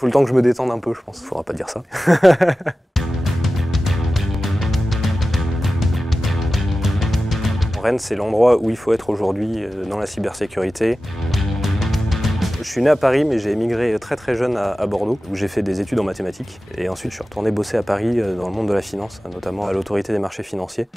Faut le temps que je me détende un peu, je pense. Faudra pas dire ça. Rennes, c'est l'endroit où il faut être aujourd'hui euh, dans la cybersécurité. Je suis né à Paris, mais j'ai émigré très très jeune à, Bordeaux, où j'ai fait des études en mathématiques. Et ensuite, je suis retourné bosser à Paris euh, dans le monde de la finance, notamment à l'autorité des marchés financiers.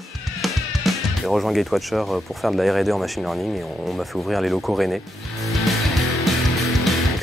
J'ai rejoint Gatewatcher euh, pour faire de la R&D en machine learning et on, m'a fait ouvrir les locaux rennais.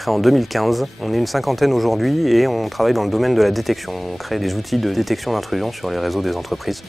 On crée en 2015. On est une cinquantaine aujourd'hui et on travaille dans le domaine de la détection. On crée des outils de détection d'intrusion sur les réseaux des entreprises.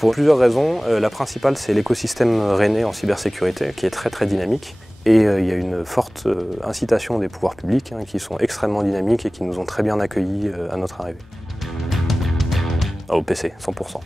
Pour plusieurs raisons. Euh, la principale, c'est l'écosystème rennais en cybersécurité, qui est très très dynamique. Et euh, il y a une forte euh, incitation des pouvoirs publics, hein, qui sont extrêmement dynamiques et qui nous ont très bien accueillis à notre arrivée. Au PC, 100%.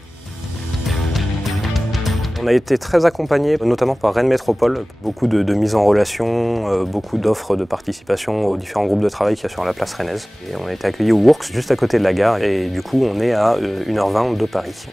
On a été très accompagné, notamment par Rennes Métropole, beaucoup de, de mise en relation, beaucoup d'offres de participation aux différents groupes de travail qu'il y a sur la place rennaise. Et on a été accueillis au Works, juste à côté de la gare, et du coup on est à 1h20 de Paris.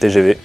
TGV.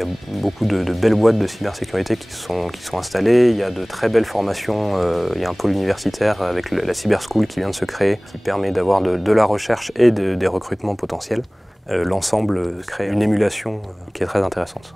Y a beaucoup de, belles boîtes de cybersécurité qui sont, qui sont installées, il y a de très belles formations, euh, il y a un pôle universitaire avec la Cyber School qui vient de se créer, qui permet d'avoir de, la recherche et des recrutements potentiels. Euh, l'ensemble crée une émulation euh, qui est très intéressante.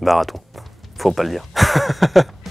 Baraton, faut pas le dire.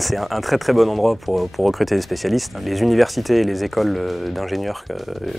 C'est un, très très bon endroit pour, recruter des spécialistes. Les universités et les écoles euh, d'ingénieurs euh,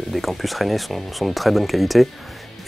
des campus rennais sont, de très bonne qualité.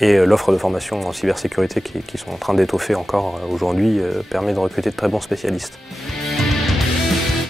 Et euh, l'offre de formation en cybersécurité qui, sont en train d'étoffer encore aujourd'hui permet de recruter de très bons spécialistes.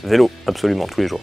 Vélo, absolument, tous les jours.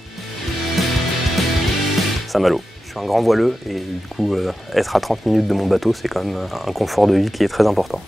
Saint-Malo. Je suis un grand voileux et du coup, être à 30 minutes de mon bateau, c'est quand même un confort de vie qui est très important.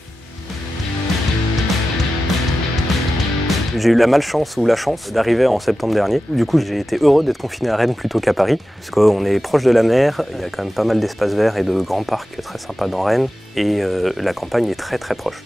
J'ai eu la malchance ou la chance d'arriver en septembre dernier. Du coup, j'ai été heureux d'être confiné à Rennes plutôt qu'à Paris, parce qu'on est proche de la mer, il y a quand même pas mal d'espaces verts et de grands parcs très sympas dans Rennes, et euh, la campagne est très très proche.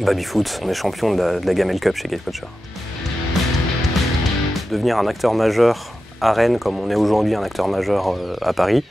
Babyfoot, on est champion de la, Gamel Cup chez Gatewatcher. Devenir un acteur majeur à Rennes comme on est aujourd'hui un acteur majeur euh, à Paris,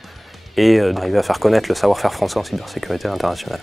et euh, d'arriver à faire connaître le savoir-faire français en cybersécurité internationale.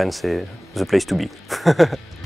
Rennes, c'est the place to be.